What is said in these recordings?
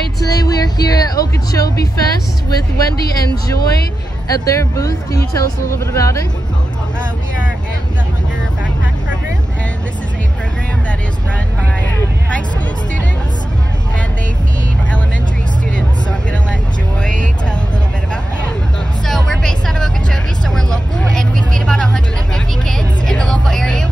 right, today we are here at Okeechobee Fest with Wendy and Joy at their booth. Can you tell us a little bit about it?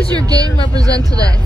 Does your game represent today?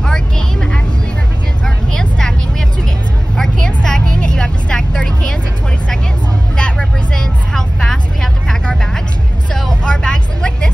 Our game actually represents our can stacking. We have two games. Our can stacking, you have to stack 30 cans in 20 seconds. That represents how fast we have to pack our bags. So our bags look like this,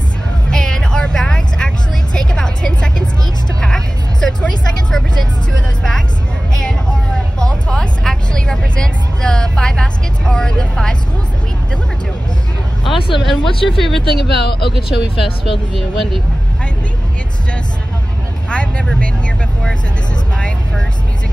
and our bags actually take about 10 seconds each to pack. So 20 seconds represents two of those bags, and our ball toss actually represents the five baskets or the five Awesome. And what's your favorite thing about Okeechobee Fest, both of you? Wendy? I think it's just, I've never been here before, so this is my first music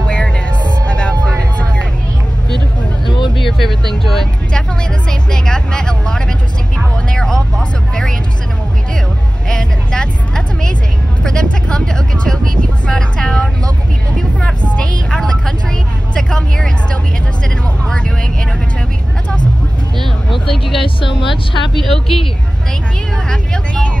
be your favorite thing, Joy? Definitely the same thing. I've met a lot of interesting people, and they are all also very interested in what we do, and that's that's amazing. For them to come to Okeechobee, people from out of town, local people, people from out of state, out of the country, to come here and still be interested in what we're doing in Okeechobee, that's awesome. Yeah. Well, thank you guys so much. Happy Okie. Thank you. Happy